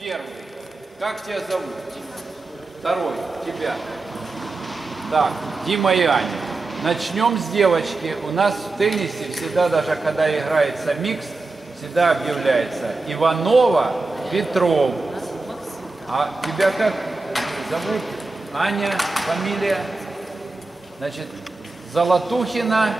Первый. Как тебя зовут? Второй. Тебя. Так, Дима и Аня. Начнем с девочки. У нас в теннисе всегда, даже когда играется микс, всегда объявляется Иванова Петров. А тебя как зовут? Аня, фамилия? Значит, Золотухина.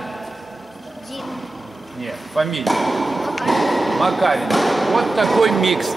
Нет, фамилия. Макаренко. Вот такой микс.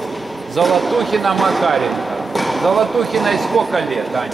Золотухина Макаренко. Золотухиной сколько лет, Аня?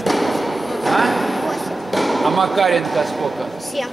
А? Восемь. А Макаренко сколько? Семь.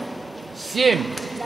Семь. Да.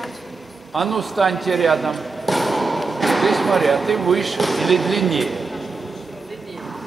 А ну станьте рядом. Ты смотри, а ты выше или длиннее?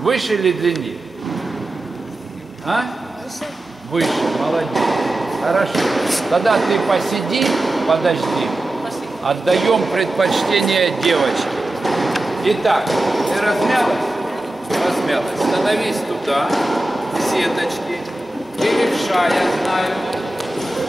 Выше или длиннее? А? Выше. Выше, молодец. Хорошо. Тогда ты посиди, подожди. Отдаем предпочтение девочке. Итак, ты размялась? Размялась. Становись туда, к сеточке. Ты левша, я знаю.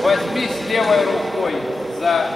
Возьмись левой рукой за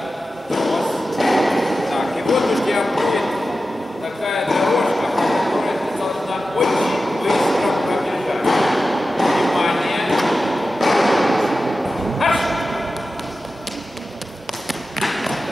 хвост. Так, и вот у тебя будет такая дорожка, по которой ты должна очень быстро пробежать. Внимание. Аш!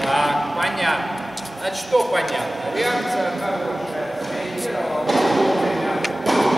Так, понятно. Значит, что понятно? Реакция хорошая, среагировала вовремя.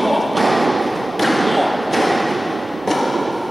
Но, но,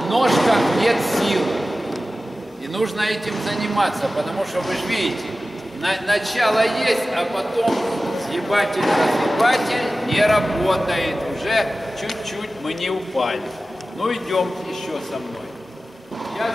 в ножках нет силы. И нужно этим заниматься, потому что вы же видите, на- начало есть, а потом съебатель-разъебатель не работает. Уже чуть-чуть мы не упали. Ну, идем еще со мной. Я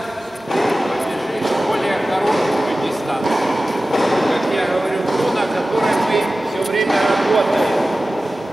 побежишь более короткую дистанцию. Как я говорю, ту, на которой мы все время работаем.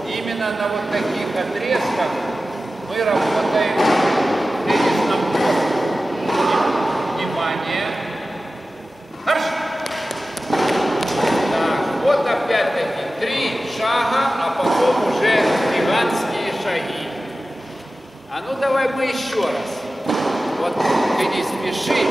Именно на вот таких отрезках мы работаем в теннисном корте. Внимание. Марш! Так, вот опять-таки три шага, а потом уже гигантские шаги. А ну давай мы еще раз. Вот ты не спеши,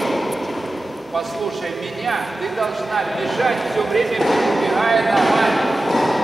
послушай меня, ты должна бежать все время перебегая ногами,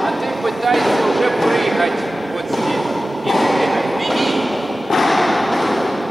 а ты пытаешься уже прыгать вот здесь. Не прыгай, беги.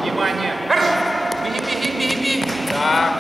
Внимание. Беги, беги, беги, беги. Так,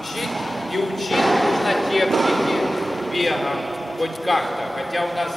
учить и учить нужно техники бега, хоть как-то. Хотя у нас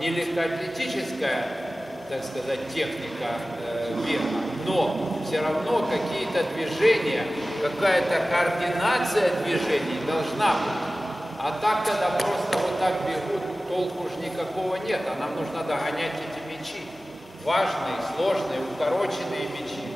не легкоатлетическая, так сказать, техника э, бега, но все равно какие-то движения, какая-то координация движений должна быть. А так, когда просто вот так бегут, толку уж никакого нет, а нам нужно догонять эти мячи. Важные, сложные, укороченные мячи.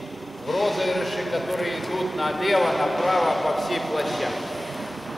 В розыгрыши, которые идут налево, направо по всей площадке.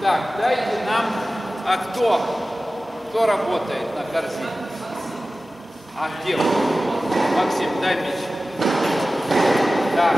Так, дайте нам, а кто, кто работает на корзине? А где он? Максим, дай мяч. Так,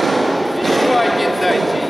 еще один дайте.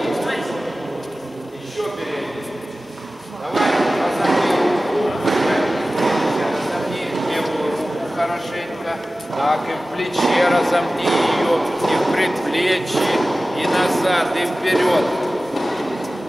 Еще перейди. Давай, разомни. Разомни левую руку хорошенько. Так, и в плече разомни ее, и в предплечье, и назад, и вперед.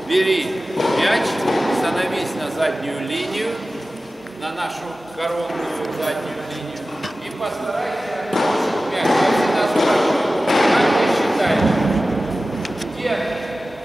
Бери мяч, становись на заднюю линию, на нашу коронную заднюю линию, и постарайся отбросить мяч. Я всегда спрашиваю, как ты считаешь, где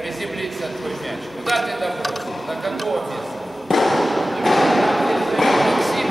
приземлится твой мяч? Куда ты добросил? До какого места? Там, где стоит Максим.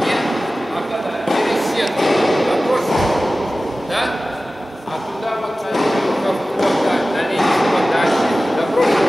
Нет? А когда? Через сетку. Добросил? Да? А туда вот на линию входа, на линию подачи. Добросил?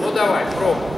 Ну давай, пробуй.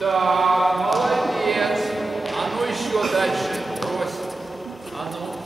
Так, молодец. А ну еще дальше брось. А ну.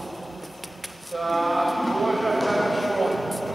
Так, тоже хорошо.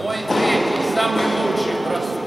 Ну и третий, самый лучший бросок.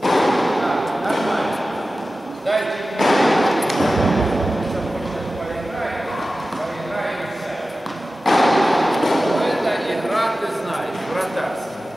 Так, нормально. Дайте. Ну.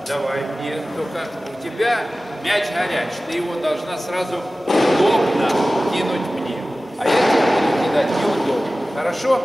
Давай мне, только у тебя мяч горячий, ты его должна сразу удобно кинуть мне. А я тебе буду кидать неудобно. Хорошо?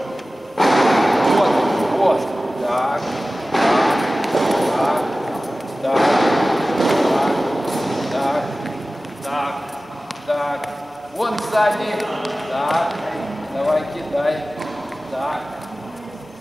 Вот, вот. Так, так, так, так, так, так, так. Вон сзади. Так, давай кидай. дай. Так.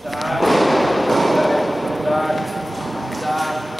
Так. Дай. Так. Так.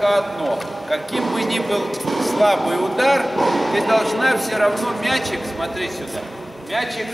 Только одно. Каким бы ни был слабый удар, ты должна все равно мячик, смотри сюда, мячик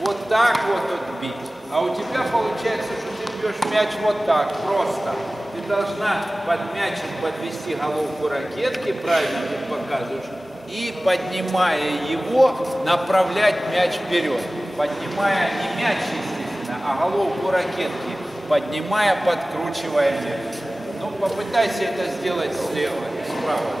вот так вот отбить. А у тебя получается, что ты бьешь мяч вот так, просто. Ты должна под мячик подвести головку ракетки, правильно ты показываешь, и, поднимая его, направлять мяч вперед. Поднимая не мяч, естественно, а головку ракетки, поднимая, подкручивая мяч. Ну, попытайся это сделать слева, справа.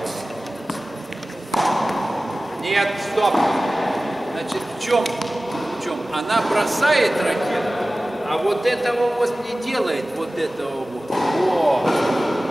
Нет, стоп. Значит, в чем? В чем? Она бросает ракету, а вот этого вот не делает, вот этого вот. О,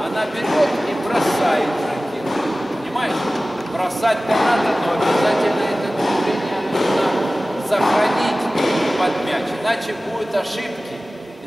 она берет и бросает ракету. Понимаешь? Бросать-то надо, но обязательно это движение нужно сохранить под мяч. Иначе будут ошибки,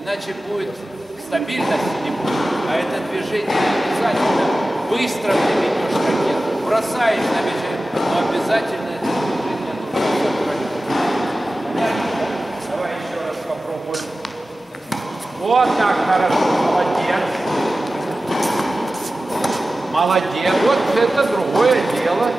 иначе будет стабильности не будет. А это движение обязательно. Быстро ты ведешь ракету, бросаешь на мяч, но обязательно это движение нужно? Давай еще раз попробуем. Вот так хорошо, молодец. Молодец. Вот это другое дело.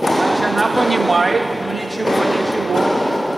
Значит, она понимает, ну ничего, ничего.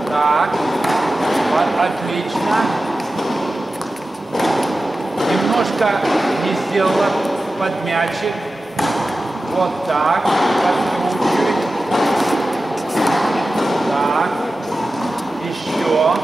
Так, вот, отлично. Немножко не сделала под мячик. Вот так, подкручивай. Так, еще.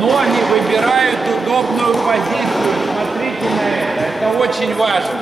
Ноги выбирают удобную позицию. Смотрите на это. Это очень важно.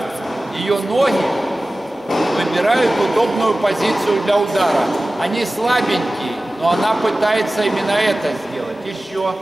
Ее ноги выбирают удобную позицию для удара. Они слабенькие, но она пытается именно это сделать. Еще.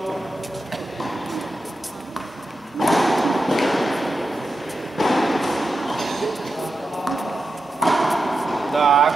Так.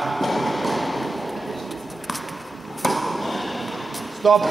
Стоп.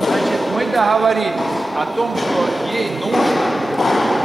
Значит, мы договорились о том, что ей нужно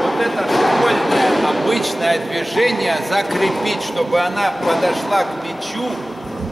вот это школьное обычное движение закрепить, чтобы она подошла к мячу,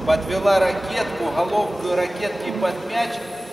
подвела ракетку, головку ракетки под мяч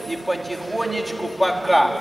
и потихонечку пока,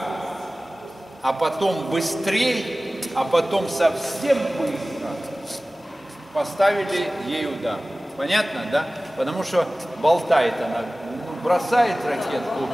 а потом быстрее, а потом совсем быстро поставили ей удар. Понятно, да? Потому что болтает она, ну, бросает ракетку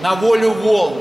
на волю волн,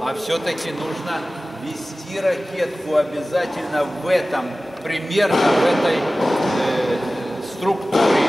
а все-таки нужно вести ракетку обязательно в этом, примерно в этой э, структуре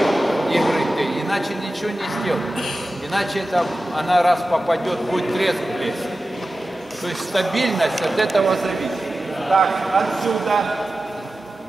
игры, ты, иначе ничего не сделаешь. Иначе это, она раз попадет, будет треск лезть. То есть стабильность от этого зависит. Так, отсюда,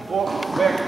бок, бэк,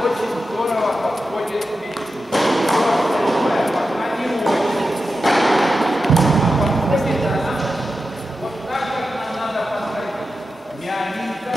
очень здорово подходит к мячу. Всё остальное пока не очень. А подходит она вот так, как нам надо подходить. Мягенько,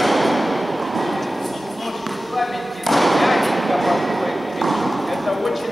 немножко слабенький, но мягенько подходит к мячу. Это очень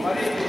Смотрите,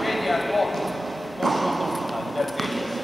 движение ног, то, что нужно для тенниса.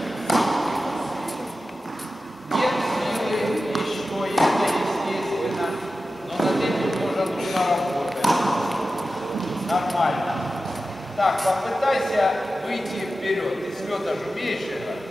Нет силы еще, и это естественно, но над этим тоже нужно работать. Нормально. Так, попытайся выйти вперед. Же умеешь играть?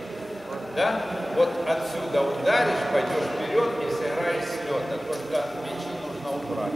Да? Вот отсюда ударишь, пойдешь вперед и сыграешь с лета. Только мячи нужно убрать.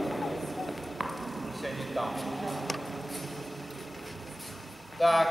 Пусть они там. Так,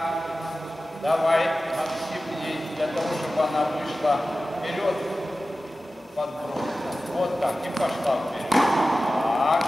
давай, ей для того, чтобы она вышла вперед, подброс. Вот так, и пошла вперед. Так.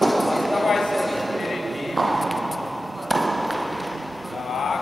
Оставайся впереди. Так.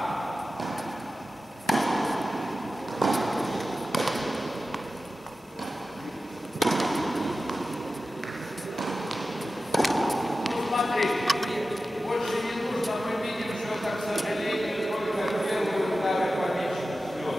Ну смотри, больше не нужно, мы видим, что это, к сожалению, только первые удары по мячу. Всё.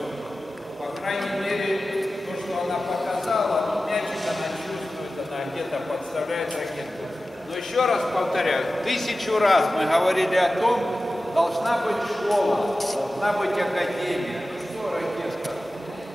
По крайней мере, то, что она показала, ну, мячик она чувствует, она где-то подставляет ракетку. Но еще раз повторяю, тысячу раз мы говорили о том, должна быть школа, должна быть академия. Ну что, ракетка?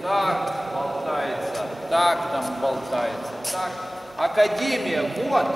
Так болтается, так там болтается, так. Академия, вот,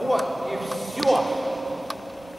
вот, и все.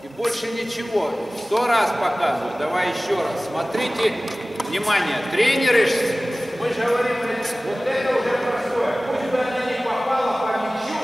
И больше ничего. Сто раз показываю. Давай еще раз. Смотрите, внимание, тренеры, мы же говорим, вот это уже простое. Пусть бы она не попала по мячу,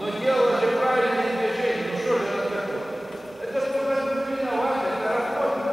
но делала же правильные движения. Ну что же это такое? Это что в этом виноват, это работа.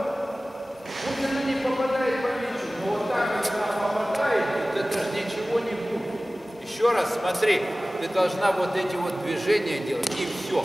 Пусть она не попадает по мячу, но вот так, как она попадает, вот это же ничего не будет. Еще раз смотри, ты должна вот эти вот движения делать, и все.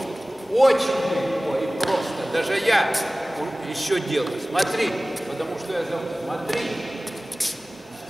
Очень легко и просто. Даже я еще делаю. Смотри, потому что я зову. Смотри.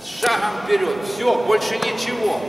Шагом вперед. Все, больше ничего.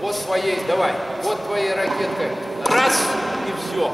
Вот своей, давай, вот твоей ракеткой. Раз и все.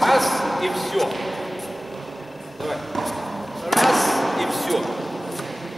Раз и все. Давай. Раз и все.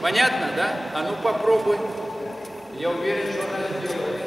Понятно, да? А ну попробуй. Я уверен, что она сделает.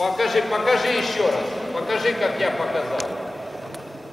Покажи, покажи еще раз. Покажи, как я показал.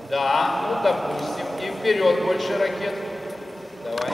Да, ну допустим. И вперед больше ракет. Давай.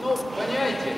Ну, понимаете,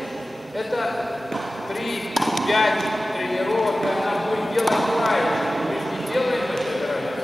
это 3-5 тренировок, и она будет делать правильно. Мы же не делаем это правильно.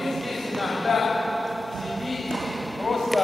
И здесь иногда сидите, просто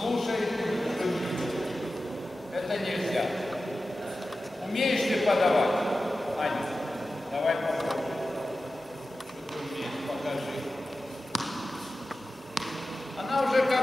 слушайте, что видите. Это нельзя. Умеешь ли подавать? Аня, давай попробуем. Что ты умеешь, покажи. Она уже как-то повторила. Так. Так, ничего. Вот, вот, вот. Так. Нормально, ничего, то, что не попало по мячу, ничего, но движение более или менее нормально.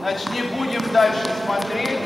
Значит, не будем дальше смотреть.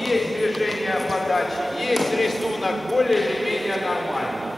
Есть движение подачи, есть рисунок более или менее нормально.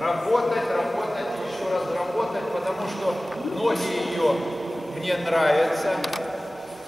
Работать, работать, еще раз работать, потому что ноги ее мне нравятся.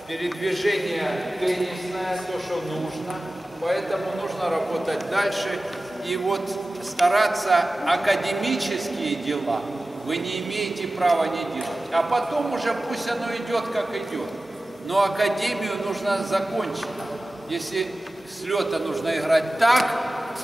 Передвижение теннисное, то, что нужно. Поэтому нужно работать дальше. И вот стараться академические дела вы не имеете права не делать. А потом уже пусть оно идет, как идет. Но академию нужно закончить. Если с лета нужно играть так,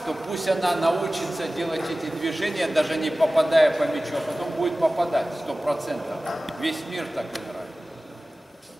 то пусть она научится делать эти движения, даже не попадая по мячу, а потом будет попадать сто процентов. Весь мир так играет.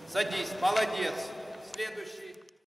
Садись, молодец. Следующий.